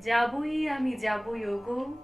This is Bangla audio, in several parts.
যাবই আমি যাবই, ওগো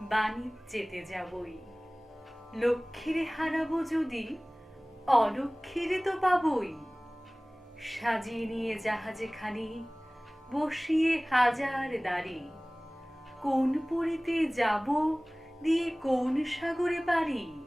বাণিজ্যেতে যাবই। লক্ষ্মীরে হারাবো যদি, অলক্ষ্মীরে তো পাবই। সাজিয়ে নিয়ে জাহাজে খানি, বসিয়ে হাজার দাড়ি। কোন পুরীতে যাব, দিয়ে কোন সাগরে পারি?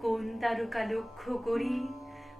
কোন তারকা লক্ষ্য করি,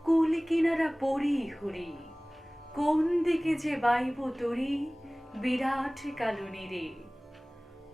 কুল কিনারা পরি হরি। কোন দিকে যে বাইব তরি, বিরাট কালুনিরে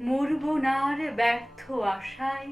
মরব নার ব্যর্থ আশায়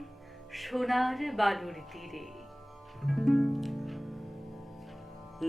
সোনার বালুর তীরে।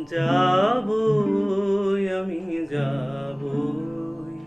যাব আমি, যাবই।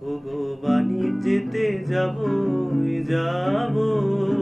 ওগো বাণিজ্যেতে যাবই যাবই। আমি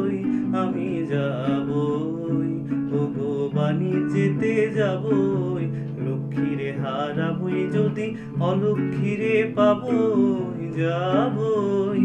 ওগো বাণিজ্যেতে যাবই। লক্ষ্মীরে হারাবই যদি অলক্ষ্মীরে পাবই, যাবই,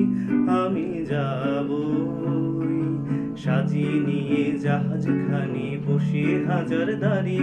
আমি যাবই। সাজিয়ে নিয়ে জাহাজ খানি বসিয়ে হাজার দাঁড়ি,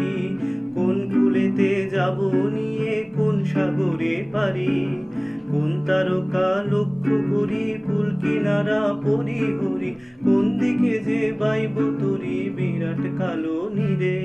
কোন কুলেতে যাব নিয়ে কোন সাগরে পারি? কোন তারকা লক্ষ্য করি কুল কিনারা পরি হরি কোন দিকে যে বাইব তরি, বিরাট কালো নিরে।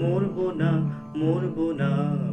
মরবো না মরবো না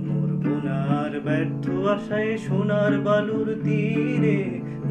মরবো না, আর ব্যর্থ আশায় সোনার বালুর তীরে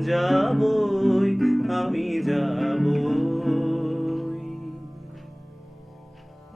যাবই, আমি যাবই।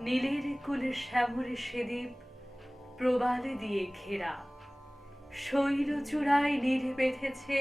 নীলের কুলে শ্যামরে সেদীপ প্রবালে দিয়ে ঘেরা। শৈল চূড়ায় নীল বেঁধেছে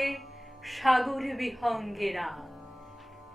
সাগর বিহঙ্গেরা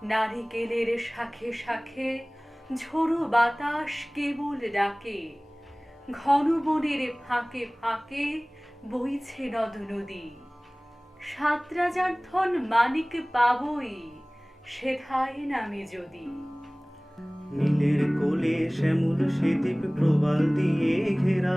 নারিকেলের শাখে শাখে ঝোড়ো বাতাস কেবল ডাকে। ঘন বনের ফাঁকে ফাঁকে বইছে নদ নদী। সাত রাজার ধন মানিক পাবই, সেথায় নামে যদি। নীলের কোলে শ্যামল সেদীপ প্রবাল দিয়ে ঘেরা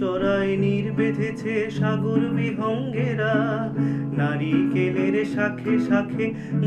চড়াই নীর বেঁধেছে সাগর বিহঙ্গেরা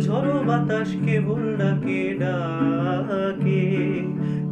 ঝড়ো ডাকে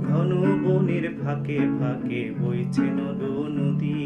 ঘন বনের ফাঁকে ফাঁকে বইছে নদ নদী।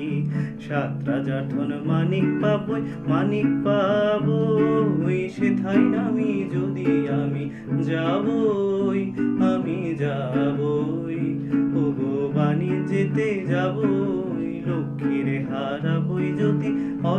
সাত রাজার ধন মানিক পাবই মানিক পাবই। সেথায় নামি যদি আমি যাবই আমি যাবই। ওগো যেতে যাবই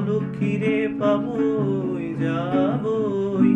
অলক্ষ্মীরে পাবই যাবই,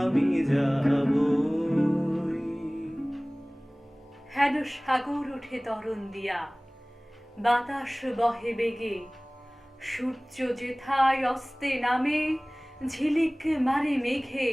আমি যাবই? হেন সাগর উঠে তরণ দিয়া, বাতাস বহে বেগে। সূর্য যেথায় অস্তে নামে, ঝিলিক মারে মেঘে।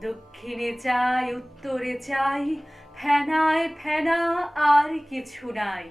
দক্ষিণে চাই, উত্তরে চাই, ফেনায় ফেনা আর কিছু নাই।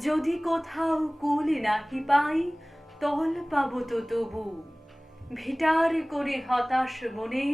যদি কোথাও কুল নাহি পাই তল পাবো তো তবু। ভিটার করে হতাশ মনে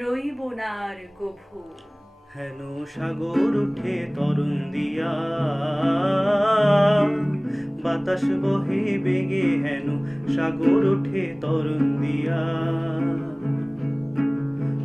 রইব না আর কভু। হেন সাগর উঠে তরুণ দিয়া, বাতাস বহে বেগে হেন সাগর উঠে তরুণ দিয়া।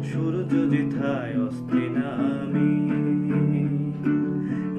সূর্য যেথায় অস্তে নামে,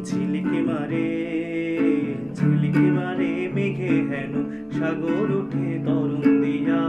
ঝিলিকি মারে সাগর উঠে তরুণ দিয়া।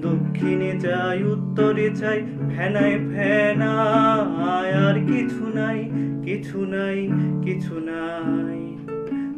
দক্ষিণে চাই, উত্তরে চাই, ফেনায় ফেনায়। আর কিছু নাই কিছু নাই কিছু নাই।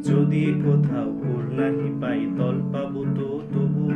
যদি কোথাও কুল নাহি পাই, তল পাবো তো তবু।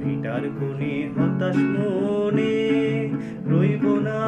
ভিটার কোণে হতাশ মনে রইব না।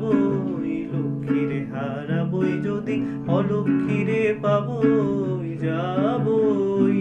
যাবই লক্ষ্মীরে হারাবই, যদি অলক্ষ্মীরে পাবই, যাবই,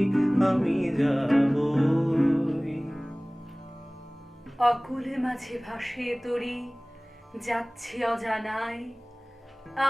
আমি যাবই। অকুলে মাঝে ভাসিয়ে তরি, যাচ্ছি অজানায়,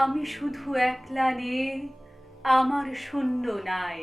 আমি শুধু একলা নিয়ে আমার শূন্য নাই।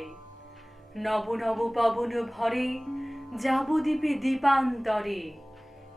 নব নব পবন ভরে যাব দ্বীপে দীপান্তরে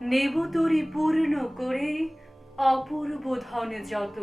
নেব তরি পূর্ণ করে অপূর্ব ধন যত।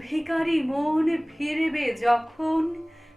ভিখারি মন ফিরবে যখন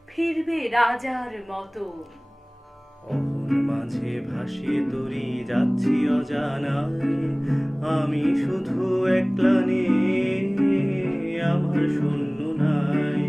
ফিরবে রাজার মতো। মাঝে ভাসিয়ে তরি যাচ্ছি অজানায়, আমি শুধু একলা আমার শূন্য নাই।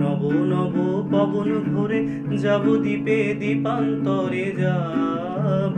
নব নব পবন ভরে যাব দ্বীপে, দ্বীপান্তরে যাব।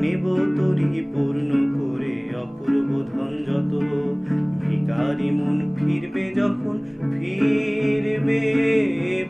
নেব তরি পূর্ণ অপূর্ব ধন যত ভিকারি মন ফিরবে যখন ফিরবে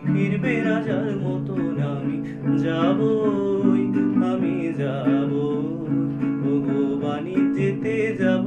ফিরবে রাজার মতন আমি যাবই, আমি যাব ভগবানী যেতে যাব,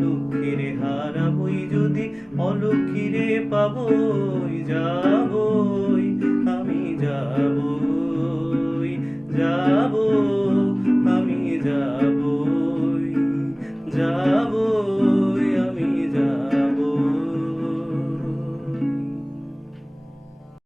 লক্ষ্মীরে হারাবই যদি অলক্ষীরে পাবই, যাবই, আমি যাবই যাবই।